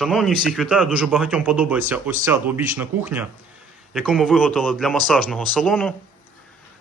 Шановні, всіх вітаю. Дуже багатьом подобається ось ця двобічна кухня, яку ми виготовили для масажного салону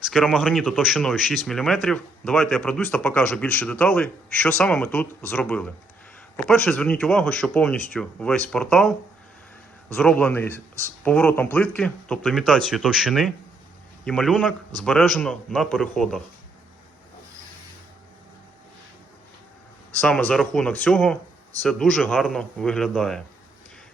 з керамограніту товщиною 6 мм. Давайте я пройдусь та покажу більше деталей, що саме ми тут зробили. По-перше, зверніть увагу, що повністю весь портал зроблений з поворотом плитки, тобто імітацією товщини, і малюнок збережено на переходах. Саме за рахунок цього це дуже гарно виглядає.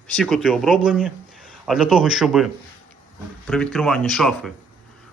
Всі кути оброблені. А для того, щоб при відкриванні шафи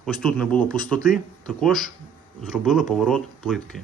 ось тут не було пустоти, також зробили поворот плитки.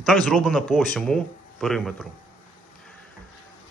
І так зроблено по всьому периметру.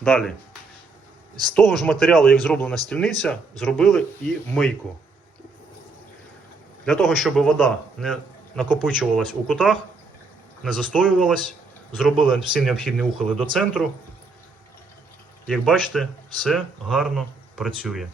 Далі. З того ж матеріалу, як зроблена стільниця, зробили і мийку. Для того, щоб вода не накопичувалась у кутах, не застоювалась, зробили всі необхідні ухили до центру. Як бачите, все гарно працює.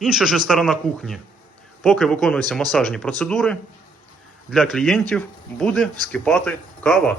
Інша же сторона кухні. Поки виконуються масажні процедури, для клієнтів буде вскипати кава.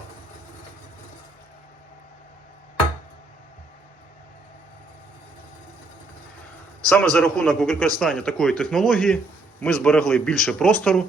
Саме за рахунок використання такої технології ми зберегли більше простору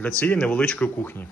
для цієї невеличкої кухні.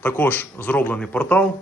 Також зроблений портал,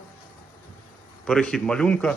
перехід малюнка.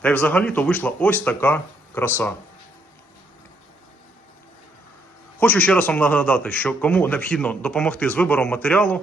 Та й взагалі то вийшла ось така краса. Хочу ще раз вам нагадати, що кому необхідно допомогти з вибором матеріалу,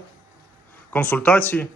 консультації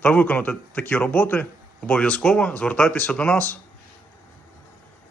та виконати такі роботи, обов'язково звертайтеся до нас.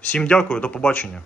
Всім дякую, до побачення.